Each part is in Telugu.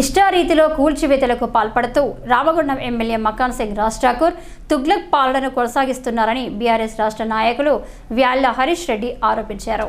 ఇష్టారీతిలో కూల్చివేతలకు పాల్పడుతూ రామగుండం ఎమ్మెల్యే మకాన్ సింగ్ రాజ్ ఠాకూర్ తుగ్లక్ పాలనను కొనసాగిస్తున్నారని బీఆర్ఎస్ రాష్ట్ర నాయకులు వ్యాళ్ళ హరీష్ రెడ్డి ఆరోపించారు.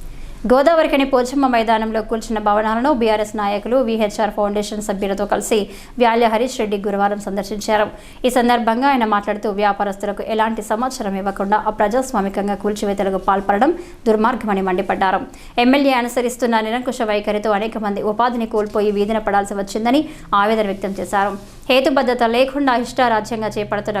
గోదావరికని పోచమ్మ మైదానంలో కూల్చిన భవనాలను బీఆర్ఎస్ నాయకులు విహెచ్ఆర్ ఫౌండేషన్ సభ్యులతో కలిసి వ్యాల్య హరీష్ రెడ్డి గురువారం సందర్శించారు. ఈ సందర్భంగా ఆయన మాట్లాడుతూ వ్యాపారస్తులకు ఎలాంటి సమాచారం ఇవ్వకుండా అప్రజాస్వామికంగా కూల్చివేతలకు పాల్పడడం దుర్మార్గమని మండిపడ్డారు. ఎమ్మెల్యే అనుసరిస్తున్న నిరంకుశ వైఖరితో అనేక మంది ఉపాధిని కోల్పోయి వీధిన పడాల్సి వచ్చిందని ఆవేదన వ్యక్తం చేశారు. హేతుబద్ధత లేకుండా ఇష్టారాజ్యంగా చేపడుతున్న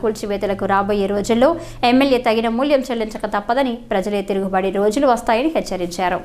కూల్చివేతలకు రాబోయే రోజుల్లో ఎమ్మెల్యే తగిన మూల్యం చెల్లించక తప్పదని ప్రజలే తిరుగుబడి రోజులు వస్తాయని హెచ్చరించారు.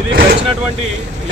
ఇది గడిచినటువంటి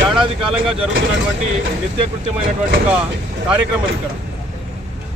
ఏడాది కాలంగా జరుగుతున్నటువంటి నిత్యకృత్యమైనటువంటి ఒక కార్యక్రమం ఇక్కడ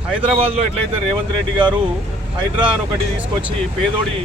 హైదరాబాద్లో ఎట్లయితే రేవంత్ రెడ్డి గారు హైడ్రా అని ఒకటి తీసుకొచ్చి పేదోడి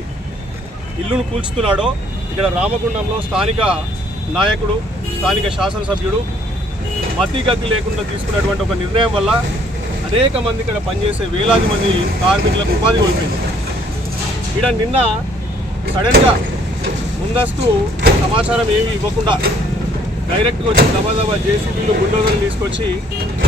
ఇల్లును కూల్చుతున్నాడో ఇక్కడ రామగుండంలో స్థానిక నాయకుడు స్థానిక శాసనసభ్యుడు మతిగతి లేకుండా తీసుకున్నటువంటి ఒక నిర్ణయం వల్ల అనేక మంది ఇక్కడ పనిచేసే వేలాది మంది కార్మికులకు ఉపాధి కోల్పోయింది. ఇక్కడ నిన్న సడన్గా ముందస్తు సమాచారం ఏమి ఇవ్వకుండా డైరెక్ట్గా వచ్చి దబాదబా జేసీబీలు బుల్డోజర్లు తీసుకొచ్చి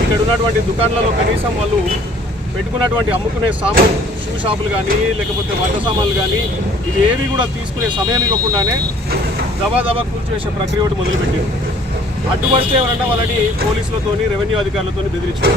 ఇక్కడ ఉన్నటువంటి దుకాణాలలో కనీసం వాళ్ళు పెట్టుకున్నటువంటి అమ్ముకునే సామాన్ షూ షాపులు కానీ లేకపోతే వంట సామాన్లు కానీ ఇవి ఏవి కూడా తీసుకునే సమయం ఇవ్వకుండానే దబాదబా కూల్చివేసే ప్రక్రియ ఒకటి మొదలుపెట్టారు. అడ్డుపడితే ఎవరన్నా వాళ్ళని పోలీసులతోని రెవెన్యూ అధికారులతోని బెదిరించారు.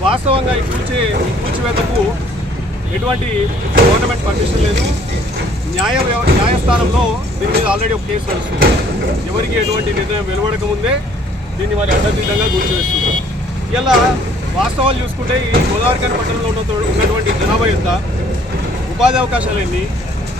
వాస్తవంగా ఈ కూల్చే ఈ కూల్చివేతకు ఎటువంటి గవర్నమెంట్ పర్మిషన్ లేదు. న్యాయ వ్యవ- న్యాయస్థానంలో దీని మీద ఆల్రెడీ ఒక కేసు నడుస్తుంది. ఎవరికి ఎటువంటి నిర్ణయం వెలువడకముందే దీన్ని వారి అడ్డదిడ్డంగా కూల్చివేస్తుంది ఇలా వాస్తవాలు చూసుకుంటే ఈ గోదావరికని పట్టణంలో ఉన్నటువంటి జనాభా ఎంత ఉపాధి అవకాశాలు ఎన్ని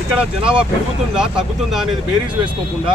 ఇక్కడ జనాభా పెరుగుతుందా తగ్గుతుందా అనేది బేరీజ్ వేసుకోకుండా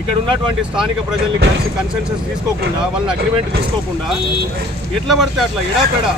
ఇక్కడ ఉన్నటువంటి స్థానిక ప్రజల్ని కలిసి కన్సెన్సెస్ తీసుకోకుండా వాళ్ళని అగ్రిమెంట్ తీసుకోకుండా ఎట్లా పడితే అట్లా ఎడాపెడా.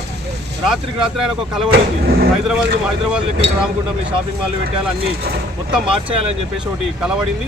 రాత్రికి రాత్రి ఆయన ఒక కలవడింది హైదరాబాద్ హైదరాబాద్ లెక్క రామగుండంని షాపింగ్ మాల్ పెట్టాలి అన్ని మొత్తం మార్చేయాలని చెప్పేసి ఒకటి కలవడింది.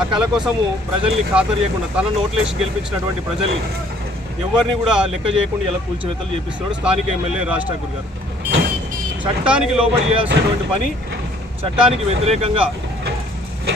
ఆ కళ కోసము ప్రజల్ని ఖాతరు చేయకుండా తన నోట్లేసి గెలిపించినటువంటి ప్రజల్ని ఎవరిని కూడా లెక్క చేయకుండా ఇలా కూల్చివేతలు చేపిస్తున్నాడు స్థానిక ఎమ్మెల్యే రాజ్ ఠాకూర్ గారు. చట్టానికి లోబడి చేయాల్సినటువంటి పని చట్టానికి వ్యతిరేకంగా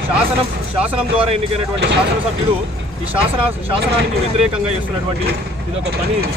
శాసనం శాసనం ద్వారా ఎన్నికైనటువంటి శాసనసభ్యుడు ఈ శాసన శాసనానికి వ్యతిరేకంగా చేస్తున్నటువంటి ఇది ఒక పని ఇది.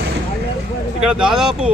ఇక్కడ దాదాపు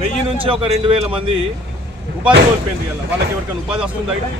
వెయ్యి నుంచి ఒక రెండు వేల మంది ఉపాధి కోల్పోయింది ఇలా వాళ్ళకి ఎవరికైనా ఉపాధి వస్తుందా ఇక్కడ?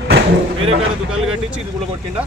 వేరే కాడ దుకాణాలు కట్టించి ఇది కూడా కొట్టిండా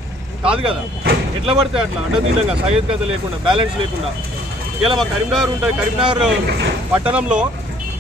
కాదు కదా. ఎట్లా పడితే అట్లా. అడ్డదిడ్డంగా సహేద్గత లేకుండా బ్యాలెన్స్ లేకుండా. ఇలా మా కరీంనగర్ ఉంటుంది కరీంనగర్ పట్టణంలో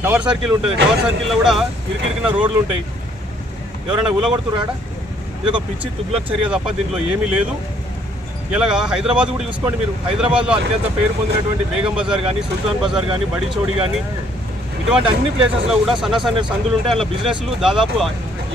టవర్ సర్కిల్ ఉంటుంది. టవర్ సర్కిల్లో కూడా ఇరికిరికిన రోడ్లు ఉంటాయి. ఎవరైనా ఉలగొడుతురాడా ఇది ఒక పిచ్చి తుగ్లక్ చర్య తప్ప దీంట్లో ఏమీ లేదు. ఇలాగా హైదరాబాద్ కూడా చూసుకోండి మీరు. హైదరాబాద్లో అత్యంత పేరు పొందినటువంటి బేగం బజార్ కానీ సుల్తాన్ బజార్ కానీ బడిచోడి కానీ ఇటువంటి అన్ని ప్లేసెస్లో కూడా సన్న సన్న సందులు ఉంటాయి. అలా బిజినెస్లు దాదాపు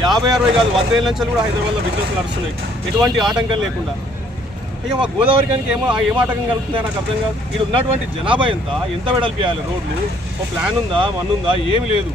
యాభై అరవై కాదు వంద ఏళ్ళ నుంచి కూడా హైదరాబాద్లో బిజినెస్ నడుస్తున్నాయి. ఎటువంటి ఆటంకం లేకుండా. అయ్యో మా గోదావరి కనుక ఏమో ఏం ఆటంకం కలుగుతుందో నాకు అర్థం కాదు. ఇక్కడ ఉన్నటువంటి జనాభా ఎంత? ఎంత వెడల్పియాలి రోడ్లు? ఒక ప్లాన్ ఉందా? మన్నుందా? ఏమి ఏమీ లేదు.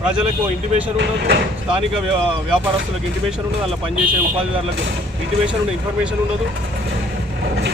ప్రజలకు ఇంటిమేషన్ ఉండదు స్థానిక వ్యా- వ్యాపారస్తులకు ఇంటిమేషన్ ఉండదు అలా పనిచేసే ఉపాధిదారులకు ఇంటిమేషన్ ఉండదు ఇన్ఫర్మేషన్ ఉండదు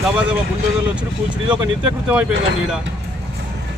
దబా దబా బుల్డోజర్లు వచ్చి కూర్చుని ఇది ఒక నిత్యకృత్యం అయిపోయిందండి ఈడ.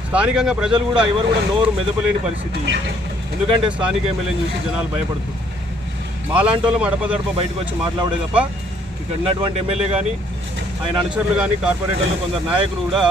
స్థానికంగా ప్రజలు కూడా ఎవరు కూడా నోరు మెదపలేని పరిస్థితి. ఎందుకంటే స్థానిక ఎమ్మెల్యేని చూసి జనాలు భయపడుతుంది మాలాంటి వాళ్ళు అడపదడప బయటకు వచ్చి మాట్లాడే తప్ప ఇక్కడ ఉన్నటువంటి ఎమ్మెల్యే కానీ ఆయన అనుచరులు కానీ కార్పొరేటర్లు కొందరు నాయకులు కూడా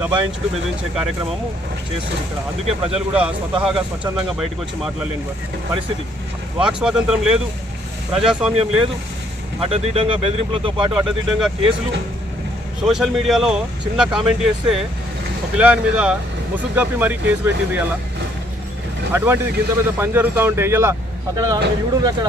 దబాయించుడు బెదిరించే కార్యక్రమము చేస్తుంది ఇక్కడ. అందుకే ప్రజలు కూడా స్వతహాగా స్వచ్ఛందంగా బయటకు వచ్చి మాట్లాడలేని పరిస్థితి. వాక్ స్వాతంత్రం లేదు ప్రజాస్వామ్యం లేదు అడ్డదిడ్డంగా బెదిరింపులతో పాటు అడ్డదిడ్డంగా కేసులు. సోషల్ మీడియాలో చిన్న కామెంట్ చేస్తే ఒక పిల్లాని మీద ముసుగ్గప్పి మరీ కేసు పెట్టింది ఇలా అటువంటిది గింత పెద్ద పని జరుగుతూ ఉంటే ఇలా అక్కడ మీరు అక్కడ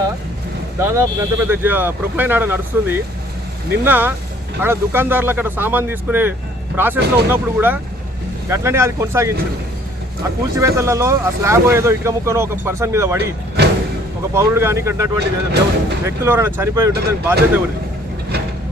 దాదాపు గంత పెద్ద జ- ఆడ నడుస్తుంది. నిన్న ఆడ దుకాణదారులు అక్కడ సామాన్ తీసుకునే ప్రాసెస్లో ఉన్నప్పుడు కూడా గట్లనే అది కొనసాగించారు ఆ కూల్చివేతలలో ఆ స్లాబ్ ఏదో ఇటుక ముక్కనో ఒక పర్సన్ మీద పడి ఒక పౌరుడు కానీ ఇక్కడ ఉన్నటువంటి వ్యక్తులు ఎవరైనా చనిపోయి ఉంటే దానికి బాధ్యత ఎవరిది?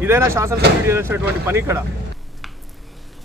ఇదైనా శాసనసభ్యుడు చేసినటువంటి పని ఇక్కడ?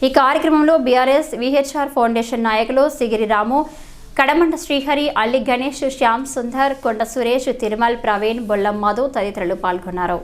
ఈ కార్యక్రమంలో బీఆర్ఎస్ విహెచ్ఆర్ ఫౌండేషన్ నాయకులు సిగిరి రాము కడమండ శ్రీహరి అల్లి గణేష్ శ్యామ్ సుందర్ కొండ సురేష్ తిరుమల్ ప్రవీణ్ బొల్లం మధు తదితరులు పాల్గొన్నారు.